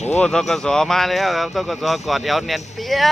โอ้ตกสมาแล้วครับตกสกอดเอวเนียนเปี้ย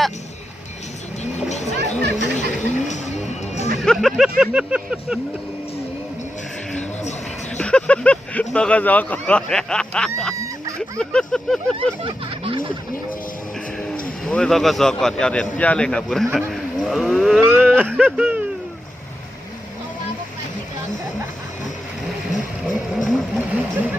ตกสกอดโอ้ยตกสกอดเอวเนียนเปี้ยเลยครับคุณ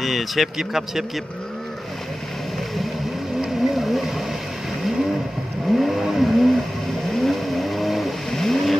นี่เชฟกิฟครับเชฟกิฟ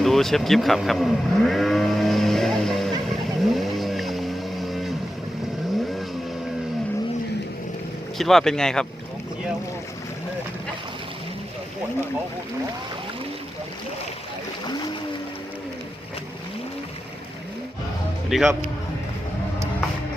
ดูเชฟกิฟขับครับคิดว่าเป็นไงครับ สวัสดีครับ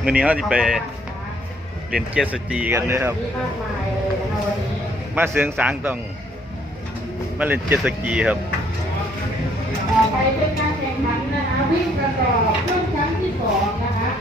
มื่อนี้เราจะไปเรียนเจตสกีกันนะครับ มาเสียงสางต้อง มาเล่นเจตสกีครับต่อไปเป็นการแข่งขันนะคะวิ่งกระสอบช่วงชั้นที่สองนะคะ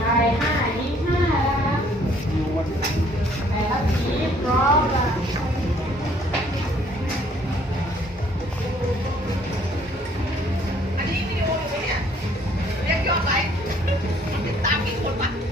ชายห้าหญิงห้านะคะแต่ละทีพร้อมละอัน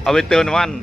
เอาไปเตือนวันก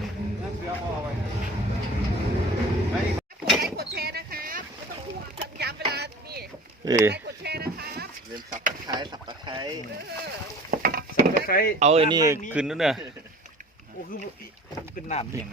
ดไลค์กดแชร์นะครับไม่ต้องห่วงจำย้ำเวลานี่เอ้ยไลค์กดแชร์นะครับเรียนสับตะไคร้สับตะไคร้เออเอาไอ้นี่ขึ้นด้วยนะโอ้คือเป็นน้ำเพียง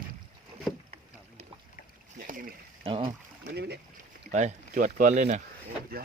อย่างนี้นี่เอาเอามันนี่มันนี่ไปจวดก่อนเลยนะโอ้เดี๋ยว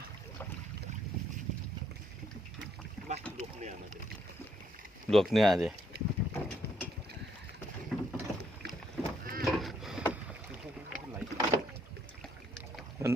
มาลูกเนี่ยมาสิลวกเนื้อสิมัน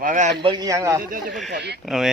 มาแม่เบิ้ งอีหยังเหรอเดี๋ยวจะเพิ่งถอดเอาไหม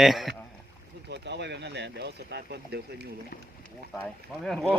เพิ่งถอดก็เอาไว้แบบนั้นแหละ เดี๋ยวสตาร์ทก่อน เดี๋ยวค่อยอยู่ลงโอ้ตายมาแม่โอ้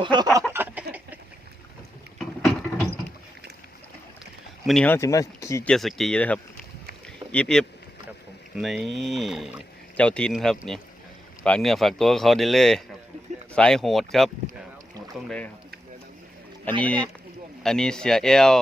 มื้อนี้เราสิมาขี่เจ็ตสกีเลยครับอิบอิบครับผมนี่เจ้าทินครับนี่ฝากเนื้อฝากตัวเขาได้เลยครับสายโหดครับหมดต้องได้ครับอันนี้อันนี้เสียแอล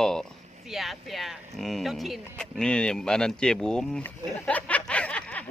เสียเสียอืมเจ้าถิ่นนี่อันนั้นเจ๊บุ๋ม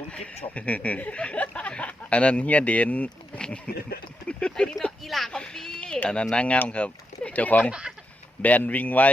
บุ้มจิ๊บช็อปอันนั้นเฮียเด่นอันนี้เนาะอีหลาคอฟฟี่อันนั้นนางงามครับ เจ้าของแบรนด์วิ่งไว้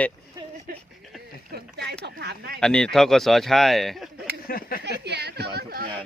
สนใจสอบถามได้อันนี้ทกสชายเสียมาทุกงาน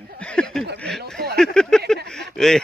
เปิดเผยโลโก้เอ้ย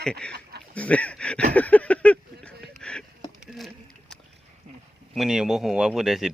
มื้อนี้บ่ฮู้ว่าผู้ใดสิ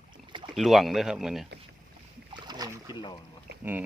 ล่วงเด้อครับมื้อนี้เองกินเหล้าบ่อืม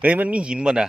เฮ้ยมันมีหินบ่น่ะ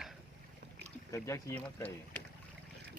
เกิดยาคีมาไก่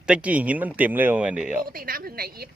ตะกี้หินมันเต็มเลยว่าแม่นเด้อปกติน้ำถึงไหนอีฟ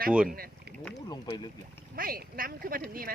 น้ำพูนถึงไหนโอ้ลงไปลึกเลยไม่น้ำขึ้นมาถึงนี่ไหม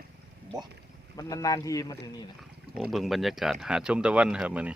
มันนานๆทีมาถึงนี่นะโอ้เบิ่งบรรยากาศหาดชมตะวันครับมื้อนี้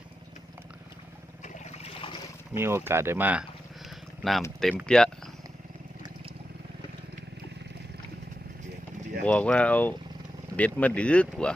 มีโอกาสได้มาน้ำเต็มเปียะเดี๋ยวบอกว่าเอาเบ็ดมาดึกว่า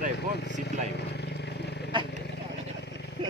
ได้พวกสิบไหลบ่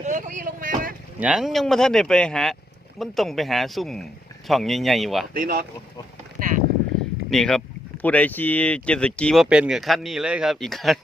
เออเก้าอี้ลงมาไหมยังยังมาทันได้ไปหา มันต้องไปหาซุ่มช่องใหญ่ๆว่ะ ตีน็อตน่ะนี่ครับ ผู้ใดขี่เจ็ตสกีว่าเป็นกับขั้นนี้เลยครับ อีกขั้น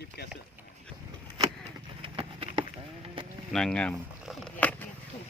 ยิบแกเสือนางงาม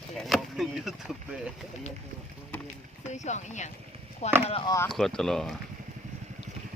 แข็งออกมียูทูบเลยซื้อช่องอีหยังควรตละออโคตรตลอด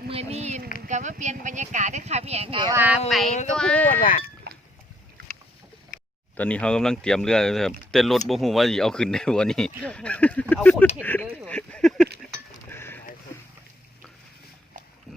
มือนี้ก็มาเปลี่ยนบรรยากาศด้วยค่ะพี่หยังกะว่าไปตัวพูดว่ะตอนนี้เขากำลังเตรียมเรือเลยครับ เต้นรถบ่ฮู้ว่าสิเอาขึ้นได้บ่นี่ เอาคนเข็นเยอะอยู่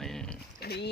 นี่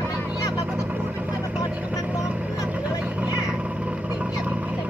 อะไรเงียบเราก็ต้องพูดด้วยว่าตอนนี้กำลังร้องเครื่องหรืออะไรอย่างเงี้ยสิ่งเงียบไม่ได้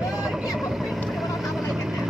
เออเงียบเขาไม่พูดว่าเราทำอะไรกันเนี่ย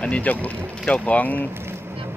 อันนี้เจ้า เจ้าของ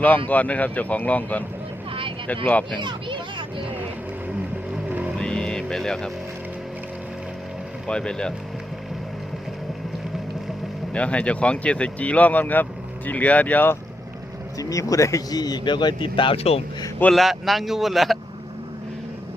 ร่องก่อนนะครับ เจ้าของร่องก่อนจักรอบหนึ่งนี่ไปแล้วครับปล่อยไปแล้วเดี๋ยวให้เจ้าของเจสกีร่องก่อนครับ ที่เหลือเดี๋ยวสิมีผู้ใดขี่อีกเดี๋ยวก็ติดตามชมพุ่นละนั่งอยู่พุ่นละ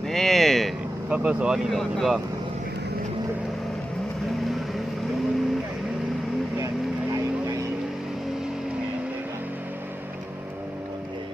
นี่พระประสอนี่แหละที่ร่อง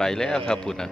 ไปแล้วครับพุ่นนะ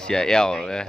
เสียแอวเลย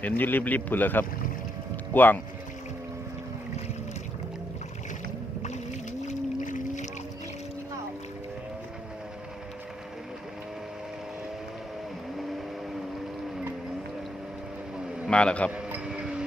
เห็นอยู่ริบๆพุ่นแล้วครับ กว้างมาแล้วครับ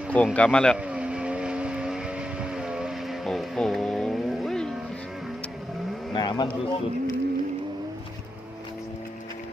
โค้งกลับมาแล้ว โอ้โห หนามันสุด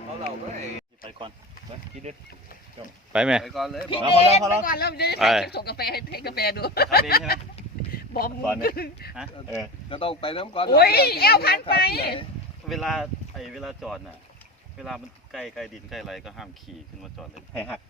เอาเราไม่ไปก่อนไปคิดดิๆไปไหมไปก่อนเลยพี่บอกเดชไปก่อนเริ่มดิไปส่งกาแฟให้ให้กาแฟดูขับเองใช่ไหมบอมก่อนเนี่ยฮะเออจะต้องไปน้ำก่อนโอ้ยแอลพันไป เวลาไอเวลาจอดน่ะ เวลามันใกล้ใกล้ดินใกล้อะไรก็ห้ามขี่ขึ้นมาจอดเลยให้หัก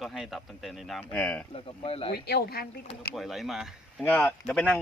ก็ให้ดับตั้งแต่ในน้ำเออแล้วก็ปล่อยไหลอุ้ยเอลพันไปแล้วก็ปล่อยไหลมางั้นก็เดี๋ยวไปนั่ง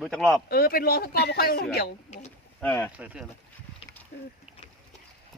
ดูจักรอบ เออเป็นรอสักกอบไม่ค่อยลงเดี่ยว เออใส่เสื้อเลย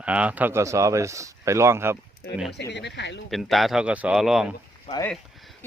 อ้าวทกสไปไปล่องครับเออนี่เดี๋ยวฉันก็จะไปถ่ายรูปเป็นตาทกสล่อง ไป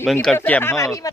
เบิ่งกับแก้มเฮา พี่มา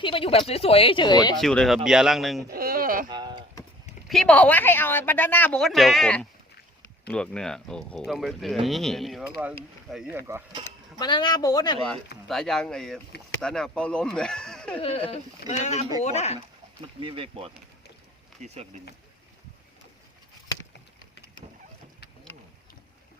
พี่มาอยู่แบบสวยๆเฉโคยตรชิวเลยครับ เบียร์ล่างหนึ่งๆเออพี่บอกว่าให้เอาบานาน่าโบ๊ทเจียวมาขมลวกเนื้อโอ้โหต้องไปเตือนนี่ไอ้นี่มาก่อนไอ้เนี่ยก่อนบานาน่าโบ๊ทน่ะไอ้สายยางไอ้สายหน้าเป้าล้มเนี่ยเออบานาน่าโบ๊ทอะมันมีเวกบอร์ดที่เชือกดิน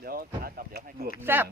ดี๋ยวขากลับเดี๋ยวให้ลวกแซ่บ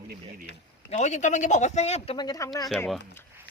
โอ้ยยังกำลังจะบอกว่าแซ่บกำลังจะทำหน้าแซ่บให้วะ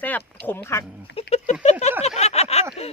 แซ่บขมคัก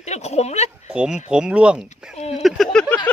ยังขมเลยขมผมร่วง อืมขมมา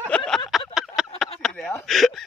กสิแล้ว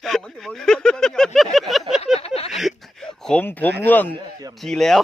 จ้องมันจะบอกอยู่ว่าเรื่องหย่อนขมผมร่วงขี่แล้ว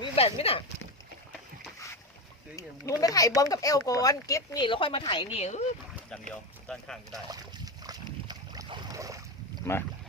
มีแบบนี้น่ะนูนไปถ่ายบอลกับเอลก่อนกิฟนี่แล้วค่อยมาถ่ายนี่เอออย่างเดียวด้านข้างก็ได้ มาท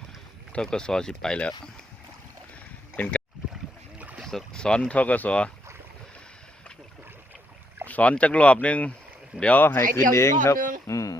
กสสิไปแล้ว เป็นการสสอนทกสสอนจักรอบหนึ่งเดี๋ยวให้คืนเองครับ อืม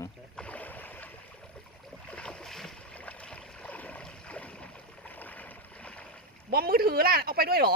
บอมมือถือล่ะ เอาไปด้วยเหรอ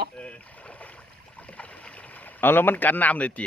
เอาแล้วมันกันน้ำเลยจี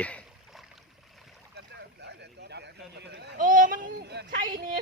เออมันใช่นี่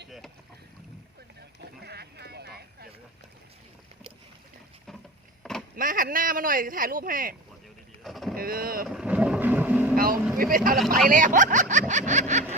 มาหันหน้ามาหน่อยถ่ายรูปให้ เออ เอาไม่ไปทำแล้วไปแล้ว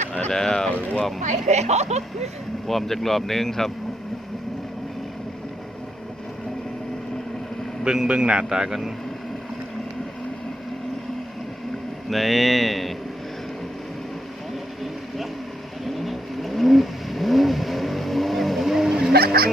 ไปแล้วว่อมไปแล้วว่อมจักรอบหนึงครับเบึ้งเบึ้งหน้าตากันนี่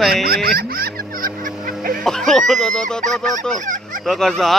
นี่โอ้โห ตัวตัวตัวตัวตัวตัวตัวกสอ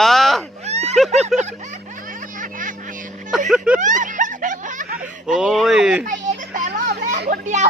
โอ้ยไปเองตั้งแต่รอบแรกคนเดียว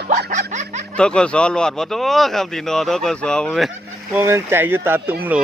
ตกสรอดบ่โตครับทีนอตกสบ่แม่นบ่แม่นใจอยู่ตาตุ้มหนู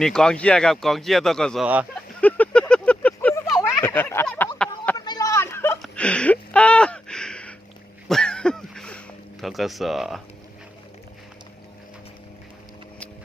นี่กองเชียร์ครับกองเชียร์ตกสกูบอกว่าเพื่องกูมันไม่รอดทกส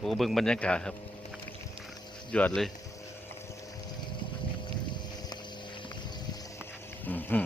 โอ้เบิ่งบรรยากาศครับยอดเลยอื้อหื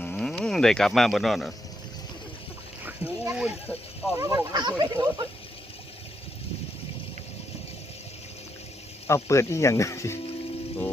อได้กลับมาบ่นอนอะอู้ยอ้อมโลกไม่ช่วยเอาเปิดอีหยังนะสิโอ้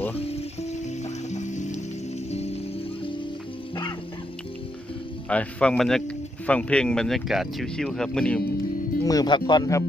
ไปฟังบรรยากฟังเพลงบรรยากาศชิวๆครับ มื้อนี้มือพักผ่อนครับ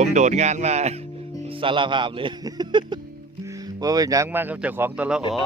ผมโดดงานมาสารภาพเลยว่าเป็นหยังมากครับเจ้าของตลอดอ๋อ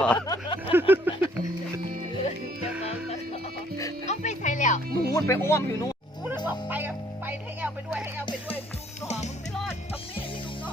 เอาไปใส่แล้วนู่นไปอ้วมอยู่นู่นกูเลยบอกไปอะไปให้แอลไปด้วยให้แอลไปด้วยพี่ลุงหนอมึงไม่รอดทำนี่พี่ลุงหนอ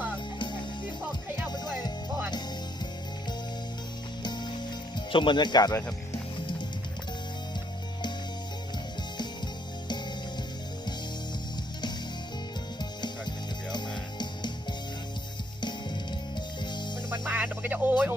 พี่บอกให้แอลไปด้วยก่อนชมบรรยากาศไว้ครับ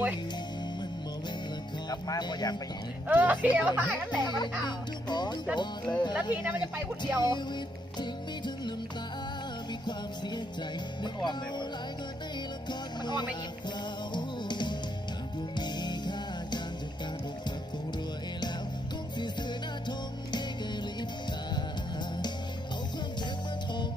ก็จะโอยโอยกลับมาบ่อยากไปเออเดียวมากันแหละมันเอาขอจบเลยแล้วทีนั้นมันจะไปคนเดียวมันอ่อนเลยวะมันออนมาอีกม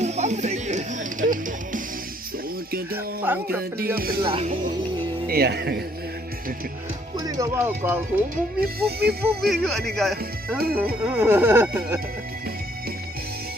งฟังเสียงฟังแบบเป็นเรื่องเป็นราวเนี่ยผู้ที่ก็ว่าก่อนหูปุ๊บมิบปุ๊บมิบปุ๊บมิบอยู่อันนี้ก็เออเออ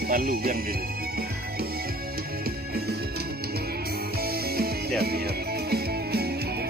บ้านลูกเรื่องดีเดี๋ยวนี้ครับ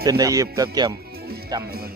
เป็นไดอีฟกับแก้มจำมัน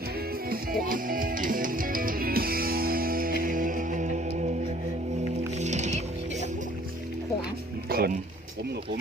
ขมผมกับผม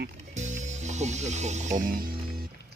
ผมก็ผมขม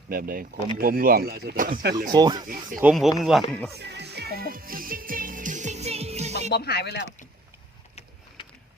แบบใดขมผมร่วงขมขมผมร่วงบอกบอมหายไปแล้ว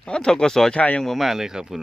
อ๋อทกสชายยังบ่มาเลยครับคุณ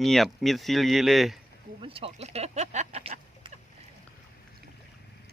เงียบมิดซีรีเลยกูมันช็อกเลย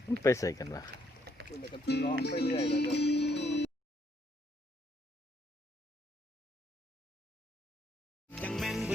มันไปใส่กันล่ะคุณก็ร้องไปเรื่อยแล้ว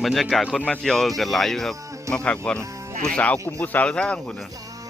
บรรยากาศคนมาเที่ยวกันหลายอยู่ครับ มาพักผ่อนผู้สาวกลุ่มผู้สาวทางคุณน่ะ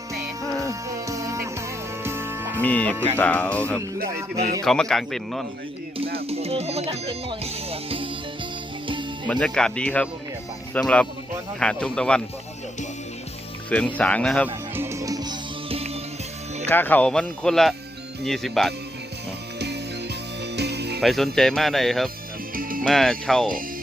แหมเออเด็กมีผู้สาวครับนี่เขามากางเต็นท์นอนเออเขามากางเต็นท์นอนจริงๆว่ะบรรยากาศดีครับสำหรับหาดชมตะวัน เสียงสางนะครับ ค่าเขามันคนละยี่สิบบาท ไปสนใจมาได้ครับ มาเช่า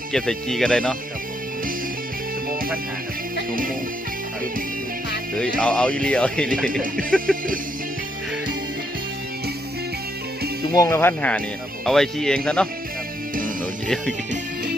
เกียรติจีก็ได้เนาะชั่วโมง พันหาครับชั่วโมงเฮ้ยเอาเอาอีหลีเอาอีหลีชั่วโมงละพันหานี่ เอาไว้ขี่เองซะเนาะอืมโอเคโอเค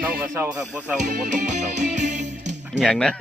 เศร้าก็เศร้าครับบ่เศร้าก็บ่ต้องมาเศร้าอหย่างนะ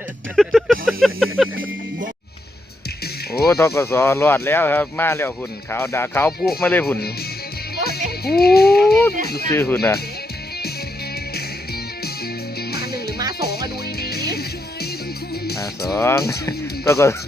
โอ้ทกสรอดแล้วครับ มาแล้วหุ่นขาวดาขาวปุ๊มาเลยหุ่นอู้ซื้อหุ่นอะ สองทกส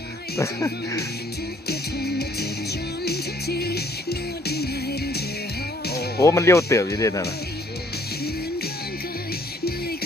โอ้มันเลี้ยวเติบอยู่เด่นนะ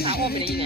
ขาอ้อมไปได้ยังไง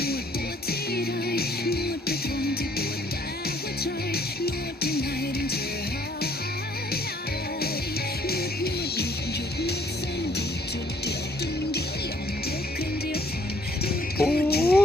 โอ้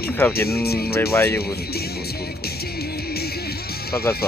นครับเห็นไวๆอยู่คุณคุณคุณ พกส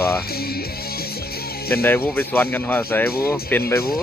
เป็นไดบูไปสวนกันหัวใส่บูเป็นไปบู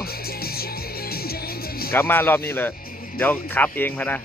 กลับมารอบนี้เลยเดี๋ยวขับเองพะนะ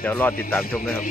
เดี๋ยวรอติดตามชมด้วยครับ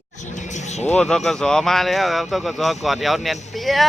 โอ้ทกสมาแล้วครับทกสกอดเอวเนียนเปี้ย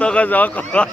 ทกสกอด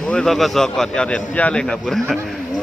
โอ้ยทกสกอดเอวเนียนเปี้ยะเลยครับคุณ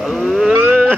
เออ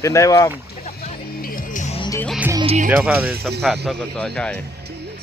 เป็นได้ว่าเดี๋ยวพาไปสัมผัสทกสชาย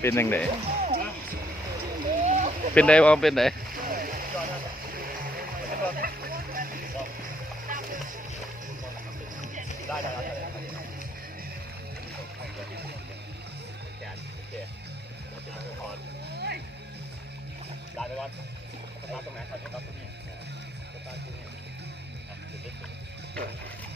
เป็นยังไงเป็นได้ว่าเป็นไหน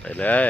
ไปเลย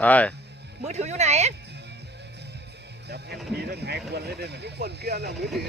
ไปมือถืออยู่ไหนทุกคนเกลียดหนังมือถือ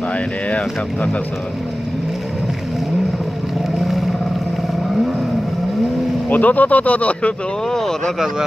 ไปแล้วครับทกส โอ้โตโตโตโตโตโตโตทกส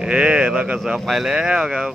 เอ๊ทกสไปแล้วครับ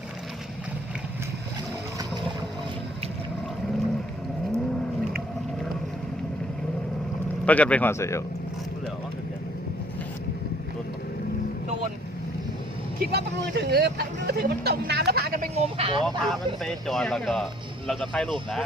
ประกันไปหัวเสียวโดน คิดว่ามือถือมือถือมันจมน้ำแล้วพากันไปงมหาขอพามันไปจอดแล้วก็แล้วก็ถ่ายรูปนะ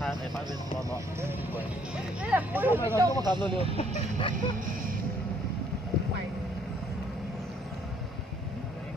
ถ้าไอ้พันเป็นรอรอมือถือมันจม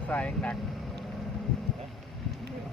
สายหนัก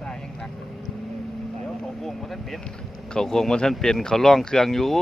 สายหนัก เดี๋ยวเของวงมันท่านเป็นเขาคงมันท่านเป็นเขาล่องเครื่องอยู่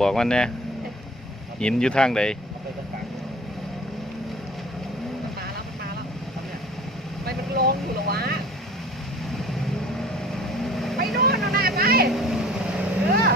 บอกมันแน่หินอยู่ทางใดมาแล้วมาแล้วไปมันลงอยู่เหรอวะ ไปโน่นเอาหน่อยไป เออ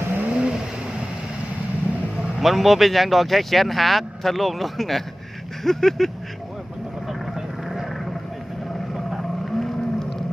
มันโมเป็นอย่างดอกแค่แขนหักถ้าล้มลงนะ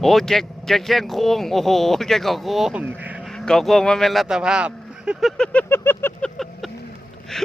โอ้แกแกแข้งโค้ง โอ้โห แกเกาะโค้งเกาะโค้งมันเป็นรัตภาพ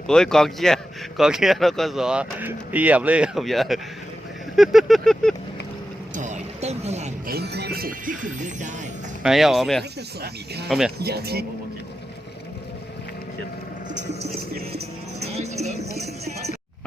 โอ้ยกองเชียร์กองเชียร์แล้วก็สอเพียบเลยครับอย่าต่อยเติมพลังเติมความสุขที่คุณเลือกได้ไม่เอาเอาเมียแลคตาซอยมีค่าเอาเมียอย่าทิ้ง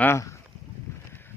อะ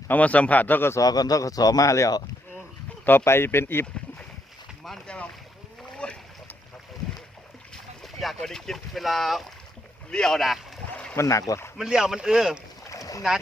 เอามาสัมผัสทกสก่อนทกสมาแล้ว ต่อไปเป็นอิฟมันจะแบบโอ้ยอยากกว่าได้กินเวลาเลี้ยวนะมันหนักกว่ามันเลี้ยวมันเออมันหนัก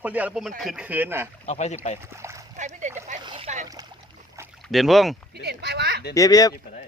คนเลี้ยวแล้วพวกมันขืนขืนๆน่ะเอาไฟสิไปไปพี่เด่นจะไปกับอีฟไปเด่นพงษ์พี่เด่นไปวะเอี๊ยบเอี๊ยบไปได้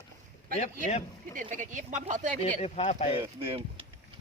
ไปกับอีฟพี่เด่นไปกับอีฟบอมถอดเสื้อให้เอพี่เด่นฟพาไปเออลืม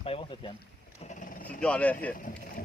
ไปว่องเสถียรสุดยอดเลยเฮ้ย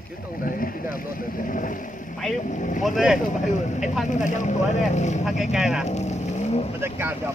คิดตรงไหนที่น้ำรถเลยเนี่ยไปหมดเลย ไปหมดไอ้ทางนู้นน่ะยังสวยเลยทางไกลๆน่ะบรรยากาศแบบ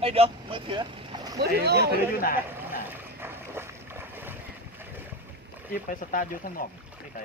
เอ้ยเดี๋ยว มือถือมือถือมือถืออยู่ไหนที่ไปสตาร์ทอยู่ข้างนอกไกล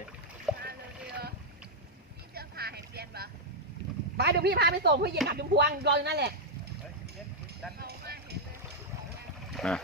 ไปเดี๋ยวพี่พาไปส่งพี่เหยียบขับจุมพวงรออยู่นั่นแหละอะ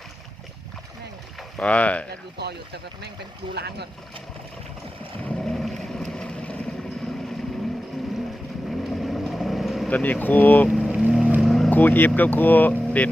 แม่งไปแกดูต่ออยู่แต่แบบแม่งเป็นดูร้านก่อนตอนนี้ครูครูอีฟกับครูเด่น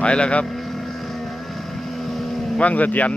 ไปแล้วครับว่างเสถียร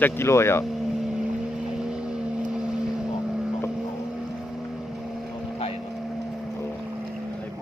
จักกิโลอะ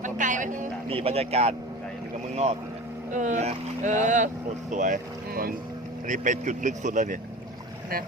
มันไกลไปถึงนี่บรรยากาศนี่ก็เมืองนอกนะเออนะเออโคตรสวยอืมตอนอันนี้ไปจุดลึกสุดแล้วเนี่ยนะ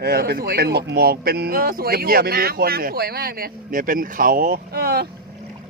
เออเป็นเออสวยอยู่เป็นหมอกหมอกเป็นเออสวยอยู่เงียบๆไม่มีคนเนี่ยำำสวยมากเลยเนี่ยเป็นเขา เออ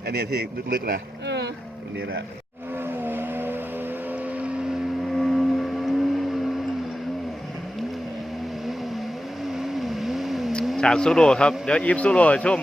อันนี้ที่ลึกๆนะเออตรงนี้แหละ ฉากซูโรครับ เดี๋ยวอีฟซูโร่ชุ่ม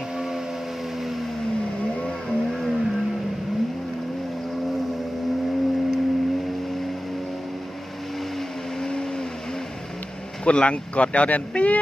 คนหลังกอดเอวแดนเปี้ย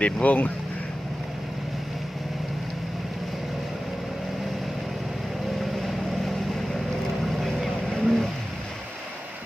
ด่นวง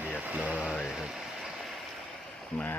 เรียบร้อยครับ มา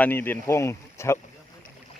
อะตอนนี้เด่นพงษ์โช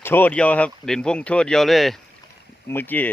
โชว์เดียวครับ เด่นพงษ์โชว์เดียวเลย เมื่อกี้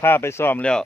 พาไปซ้อมแล้ว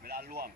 เวลาล่วง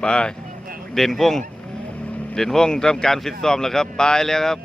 ไปเด่นพงษ์ เด่นพงษ์ทำการฟิตซ้อมแล้วครับไปแล้วครับ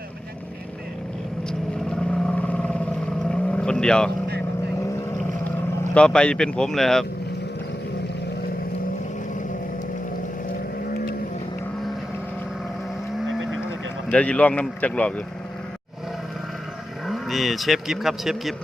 คนเดียว ต่อไปจะเป็นผมเลยครับเดี๋ยวจะลองน้ำจักรอบดูนี่เชฟกิฟครับเชฟกิฟ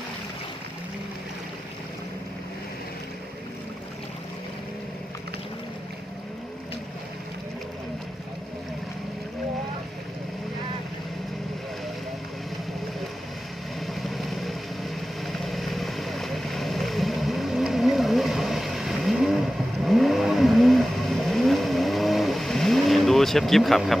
ชฟกิฟขับครับ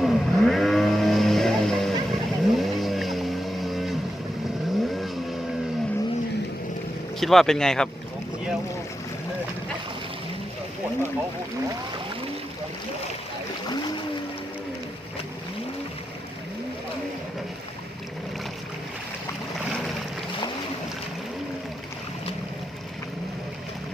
คิดว่าเป็นไงครับ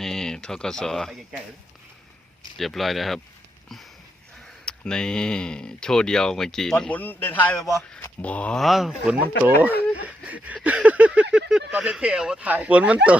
นี่ท กสไปใกล้เรียบร้อยแล้วครับ ในโชว์เดียวเมื่อกี้ๆตอนหมุนเดินทายไปบ่บ่ฝนมันโตตอนเท่ๆว่าทายฝนมันโต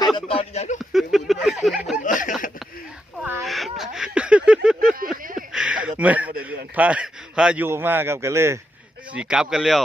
ทายแต่ตอนยังหมุนหมุนทายแต่ตอนบ่ได้เรื่องพาพาอยู่มากครับกันเลยสิกลับกันแล้ว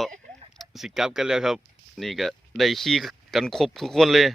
สิกลับกันแล้วครับ นี่ก็ได้ขี่กันครบทุกคนเลย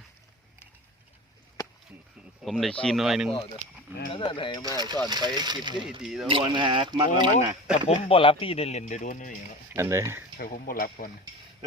ผมได้ขี่น้อยหนึงแล้วไหนมาสอนไปกินที่ดีๆแล้วมวนนะฮะมักแล้วมันน่ะแต่ผมบ่รับที่เดินเล่นเดี๋ยวโดนนี่เองอันไหนแต่ผมบ่รับคนเอ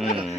อืม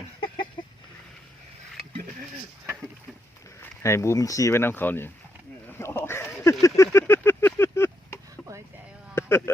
ให้บูมขี่ไว้น้ำเขานี่หัวใจว่า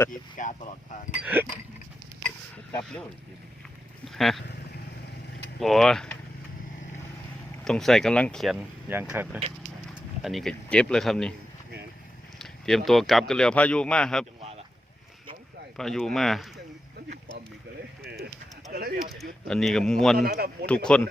กีดการตลอดทางจับเร็วโอ้ยต้องใส่กำลังเขียนอยางคักเลย อันนี้ก็เจ็บเลยครับนี่ เตรียมตัวกลับกันแล้วพายุมาครับจังหวะละพายุมามันติดปอมอีกเลยก็เลยหยุดอันนี้ก็มวนทุกคน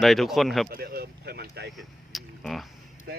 ได้ทุกคนครับก็เลยเออค่อยมั่นใจขึ้นอ๋อแต่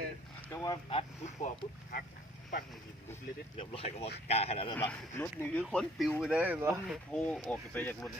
จังว่าอัดปุ๊บปอปุ๊บหักปั้งหินลุกเลยเด้เรียบร้อยก็บอกกล้าขนาดนั้นละรถนี่คือคนปิวเลยเหรอโพออกไปจากรถ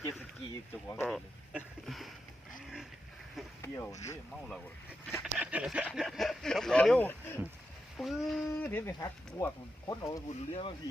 เจ็ตสกีเจ้าของ เที่ยวนี่เมาเราเร็วปื้ดเห็นไหมฮักพวกคนเอาบุญเรือมาพี่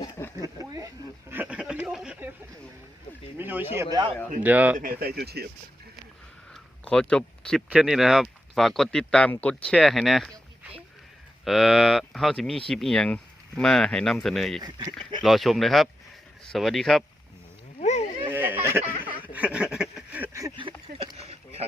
มีชูชีพแล้วเดี๋ยวใส่ชูชีพขอจบคลิปแค่นี้นะครับ ฝากกดติดตามกดแชร์ให้นะเดี๋ยวพี่สิเอ่อเฮาสิมีคลิปอีหยังมาให้นำเสนออีก รอชมเลยครับ สวัสดีครับ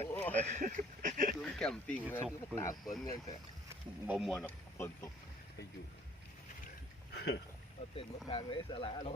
ลุง แคมปิ้งนะคือตากฝนกันแต่บ่มวนหรอกฝนตกไปอยู่เอาเต็นท์มากลางไว้สลาแล้ว